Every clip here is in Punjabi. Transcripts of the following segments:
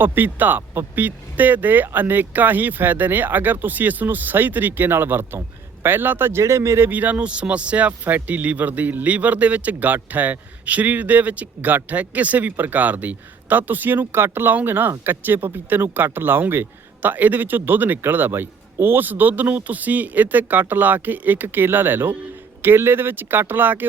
ਪਪੀਤਾ, ਪਪੀਤੇ ਦੇ ਅਨੇਕਾਂ ਹੀ ਫਾਇਦੇ ਨੇ, ਅਗਰ ਤੁਸੀਂ ਇਸ ਨੂੰ ਸਹੀ ਤਰੀਕੇ ਨਾਲ ਵਰਤੋਂ। ਪਹਿਲਾਂ ਤਾਂ ਜਿਹੜੇ ਮੇਰੇ ਵੀਰਾਂ ਨੂੰ ਸਮੱਸਿਆ ਫੈਟੀ ਲੀਵਰ ਦੀ, ਲੀਵਰ ਦੇ ਵਿੱਚ ਗੱਠ ਹੈ, ਸਰੀਰ ਦੇ ਵਿੱਚ ਗੱਠ ਹੈ, ਕਿਸੇ ਵੀ ਪ੍ਰਕਾਰ ਦੀ, ਤਾਂ ਤੁਸੀਂ ਇਹਨੂੰ ਕੱਟ ਲਾਓਗੇ ਨਾ, ਕੱਚੇ ਪਪੀਤੇ ਨੂੰ ਕੱਟ ਲਾਓਗੇ, ਤਾਂ ਇਹਦੇ ਵਿੱਚੋਂ ਦੁੱਧ ਨਿਕਲਦਾ ਬਾਈ। ਉਸ ਦੁੱਧ ਨੂੰ ਤੁਸੀਂ ਇਹ ਤੇ ਕੱਟ ਲਾ ਕੇ ਇੱਕ ਕੇਲਾ ਲੈ ਲਓ ਕੇਲੇ ਦੇ ਵਿੱਚ ਕੱਟ ਲਾ ਕੇ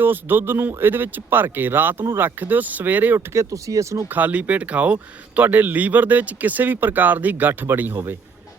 ਉਸ ਦੁੱਧ ਨੂੰ ਇਹਦੇ ਵਿੱਚ ਭਰ ਕੇ ਰਾਤ ਨੂੰ ਰੱਖ ਦਿਓ। ਸਵੇਰੇ ਉੱਠ ਕੇ ਤੁਸੀਂ ਇਸ ਨੂੰ ਖਾਲੀ ਪੇਟ ਖਾਓ। ਤੁਹਾਡੇ ਲੀਵਰ ਦੇ ਵਿੱਚ ਕਿਸੇ ਵੀ ਪ੍ਰਕਾਰ ਦੀ ਗੱਠ ਬਣੀ ਹੋਵੇ,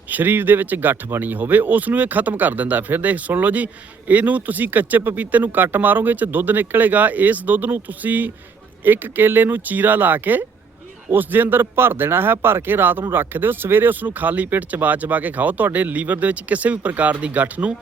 ਸਰੀਰ ਦੇ ਵਿੱਚ ਗੱਠ ਬਣੀ ਹੋਵੇ, ਉਸ ਨੂੰ ਇਹ ਖਤਮ ਕਰ ਦਿੰਦਾ ਫਿਰ ਦੇਖ, ਸੁਣ ਲਓ ਜੀ, ਇਹਨੂੰ ਤੁਸੀਂ ਕੱਚੇ ਪਪੀਤੇ ਨੂੰ ਕੱਟ ਮਾਰੋਗੇ ਚ ਦੁੱਧ ਨਿਕਲੇਗਾ। ਇਸ ਦੁੱਧ ਨੂੰ ਤੁਸੀਂ ਇੱਕ ਕੇਲੇ ਨੂੰ ਚੀਰਾ ਲਾ ਕੇ ਉਸ ਦੇ ਅੰਦਰ ਭਰ ਦੇਣਾ ਹੈ, ਭਰ ਕੇ ਰਾਤ ਨੂੰ ਰੱਖ ਦਿਓ। ਸਵੇਰੇ ਉਸ ਨੂੰ ਖਾਲੀ ਪੇਟ ਚਬਾ ਚਬਾ ਕੇ ਖਾਓ। ਤੁਹਾਡੇ ਲੀਵਰ ਦੇ ਵਿੱਚ ਕਿਸੇ ਵੀ ਪ੍ਰਕਾਰ ਦੀ ਗੱਠ ਨੂੰ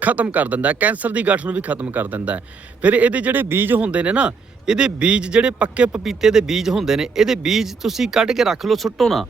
ਖਤਮ ਕਰ ਦਿੰਦਾ ਹੈ, ਕੈਂਸਰ ਦੀ ਗੱਠ ਨੂੰ ਵੀ ਖਤਮ ਕਰ ਦਿੰਦਾ ਹੈ। ਫਿਰ ਇਹਦੇ ਜਿਹੜੇ ਬੀਜ ਹੁੰਦੇ ਨੇ ਨਾ, ਇਹਦੇ ਬੀਜ ਜਿਹੜੇ ਪੱਕੇ ਪਪੀਤੇ ਦੇ ਬੀਜ ਹੁੰਦੇ ਨੇ, ਇਹਦੇ ਬੀਜ ਤੁਸੀਂ ਕੱਢ ਕੇ ਰੱਖ ਲਓ, ਸੁੱਟੋ ਨਾ।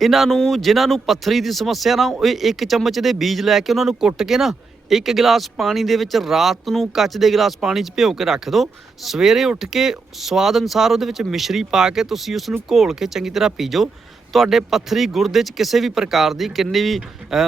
ਇਹਨਾਂ ਨੂੰ, ਜਿਨ੍ਹਾਂ ਨੂੰ ਪੱਥਰੀ ਦੀ ਸਮੱਸਿਆ ਨਾ ਉਹ ਇੱਕ ਚਮਚ ਦੇ ਬੀਜ ਲੈ ਕੇ ਉਹਨਾਂ ਨੂੰ ਕੁੱਟ ਕੇ ਨਾ, ਇੱਕ ਗਲਾਸ ਪਾਣੀ ਦੇ ਵਿੱਚ ਰਾਤ ਨੂੰ ਕੱਚ ਦੇ ਗਲਾਸ ਪਾਣੀ 'ਚ ਭਿਓ ਕੇ ਰੱਖ ਦਿਓ ਸਵੇਰੇ ਉੱਠ ਕੇ ਸਵਾਦ ਅਨੁਸਾਰ ਉਹਦੇ ਵਿੱਚ ਮਿਸ਼ਰੀ ਪਾ ਕੇ ਤੁਸੀਂ ਉਸ ਨੂੰ ਘੋਲ ਕੇ ਚੰਗੀ ਤਰ੍ਹਾਂ ਪੀਜੋ। ਤੁਹਾਡੇ ਪੱਥਰੀ ਗੁਰਦੇ 'ਚ ਕਿਸੇ ਵੀ ਪ੍ਰਕਾਰ ਦੀ ਕਿੰਨੀ ਵੀ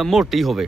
ਮੋਟੀ ਹੋਵੇ।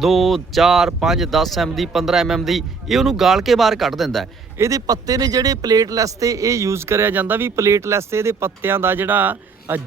2 4 5 10 ਐਮ ਦੀ 15 ਐਮ ਦੀ, ਇਹ ਉਹਨੂੰ ਗਾਲ ਕੇ ਬਾਹਰ ਕੱਢ ਦਿੰਦਾ ਇਹਦੇ ਪੱਤੇ ਨੇ ਜਿਹੜੇ ਪਲੇਟਲੈਸ ਤੇ ਇਹ ਯੂਜ਼ ਕਰਿਆ ਜਾਂਦਾ ਵੀ ਪਲੇਟਲੈਸ ਤੇ ਇਹਦੇ ਪੱਤਿਆਂ ਦਾ ਜਿਹੜਾ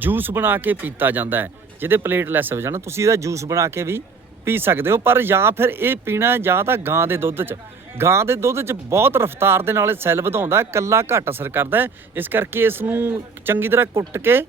ਜੂਸ ਬਣਾ ਕੇ ਪੀਤਾ ਜਾਂਦਾ ਹੈ। ਜਿਹਦੇ ਪਲੇਟਲੈਸ ਹੋ ਜਾਣਾ, ਤੁਸੀਂ ਇਹਦਾ ਜੂਸ ਬਣਾ ਕੇ ਵੀ ਪੀ ਸਕਦੇ ਹੋ, ਪਰ ਜਾਂ ਫਿਰ ਇਹ ਪੀਣਾ ਜਾਂ ਤਾਂ ਗਾਂ ਦੇ ਦੁੱਧ 'ਚ। ਗਾਂ ਦੇ ਦੁੱਧ 'ਚ ਬਹੁਤ ਰਫ਼ਤਾਰ ਦੇ ਨਾਲ ਇਹ ਸੈੱਲ ਵਧਾਉਂਦਾ ਹੈ, ਕੱਲਾ ਘੱਟ ਅਸਰ ਕਰਦਾ ਹੈ। ਇਸ ਕਰਕੇ ਇਸ ਨੂੰ ਚੰਗੀ ਤਰ੍ਹਾਂ ਕੁੱਟ ਕੇ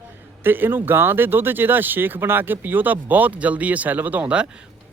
ਤੇ ਇਹਨੂੰ ਗਾਂ ਦੇ ਦੁੱਧ 'ਚ ਇਹਦਾ ਸ਼ੇਕ ਬਣਾ ਕੇ ਪੀਓ ਤਾਂ ਬਹੁਤ ਜਲਦੀ ਇਹ ਸੈੱਲ ਵਧਾਉਂਦਾ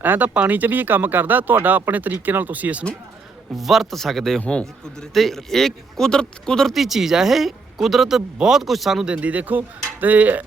ਐਂ ਤਾਂ ਪਾਣੀ 'ਚ ਵੀ ਇਹ ਕੰਮ ਕਰਦਾ ਤੁਹਾਡਾ ਆਪਣੇ ਤਰੀਕੇ ਨਾਲ ਤੁਸੀਂ ਇਸ ਨੂੰ ਵਰਤ ਸਕਦੇ ਹੋ। ਤੇ ਇਹ ਕੁਦਰਤ ਕੁਦਰਤੀ ਚੀਜ਼ ਹੈ ਇਹ। ਕੁਦਰਤ ਬਹੁਤ ਕੁਝ ਸਾਨੂੰ ਦਿੰਦੀ ਦੇਖੋ। ਤੇ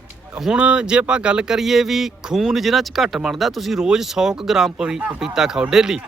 ਹੁਣ ਜੇ ਆਪਾਂ ਗੱਲ ਕਰੀਏ ਵੀ ਖੂਨ ਜਿਨ੍ਹਾਂ 'ਚ ਘੱਟ ਬਣਦਾ ਤੁਸੀਂ ਰੋਜ਼ 100 ਕੁ ਗ੍ਰਾਮ ਪਪੀ- ਪਪੀਤਾ ਖਾਓ ਡੇਲੀ।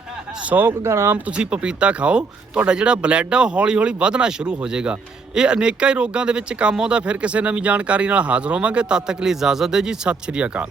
100 ਕੁ ਗ੍ਰਾਮ ਤੁਸੀਂ ਪਪੀਤਾ ਖਾਓ ਤੁਹਾਡਾ ਜਿਹੜਾ ਬਲੱਡ ਆ ਉਹ ਹੌਲੀ ਹੌਲੀ ਵਧਣਾ ਸ਼ੁਰੂ ਹੋ ਜਾਏਗਾ। ਇਹ ਅਨੇਕਾਂ ਹੀ ਰੋਗਾਂ ਦੇ ਵਿੱਚ ਕੰਮ ਆਉਂਦਾ ਫਿਰ ਕਿਸੇ ਨਵੀਂ ਜਾਣਕਾਰੀ ਨਾਲ ਹਾਜ਼ਰ ਹੋਵਾਂਗੇ। ਤਦ ਤੱਕ ਲਈ ਇਜਾਜ਼ਤ ਦਿਓ ਜੀ ਸਤਿ ਸ਼੍ਰੀ ਅਕਾਲ।